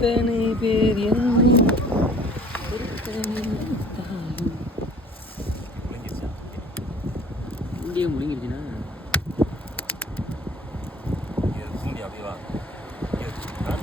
எத்தனை பேர் என்னை ஒருத்தனை இந்தியா முழுங்கிருச்சுன்னா?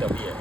அப்படியே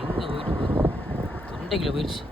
எங்கே போயிட்டு போகுது? தொண்டைக்குள்ள போயிடுச்சு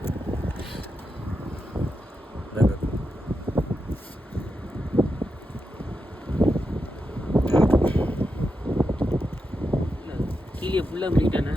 கீழே ஃபுல்லாக முடிக்கிட்டானே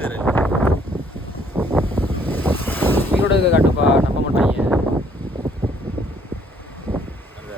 கண்ணு வேற இல்லை. உயிரோட இருக்க காட்டுப்பா நம்ப மாட்டாங்க அந்த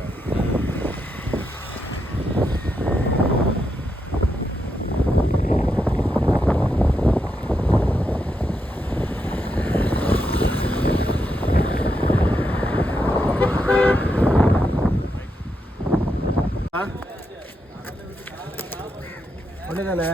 ஒன்று தானே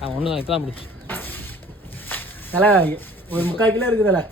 ஆ ஒன்று தான் இப்போ தான் முடிச்சு தலை ஒரு முக்கால் கிலோ இருக்குதுல்ல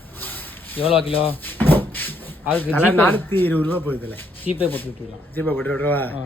எவ்வளோ கிலோ? அதுக்கு தலை நானூற்றி இருபது ரூபா போகுதுல்ல ஜிபே போட்டு விட்டுலாம் ஜிபே போட்டு ஆ.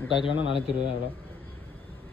முக்கால் கிலோனா நானூற்றி இருபது எவ்வளோ?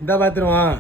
இந்த பார்த்துருவான்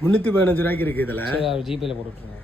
முந்நூற்றி பதினஞ்சு ரூபாய்க்கு இருக்குது இதில் ஜிபேயில் போட்டு விட்ருங்க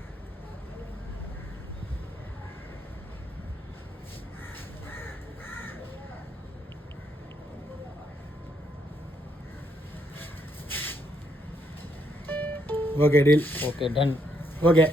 okay deal okay done okay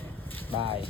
bye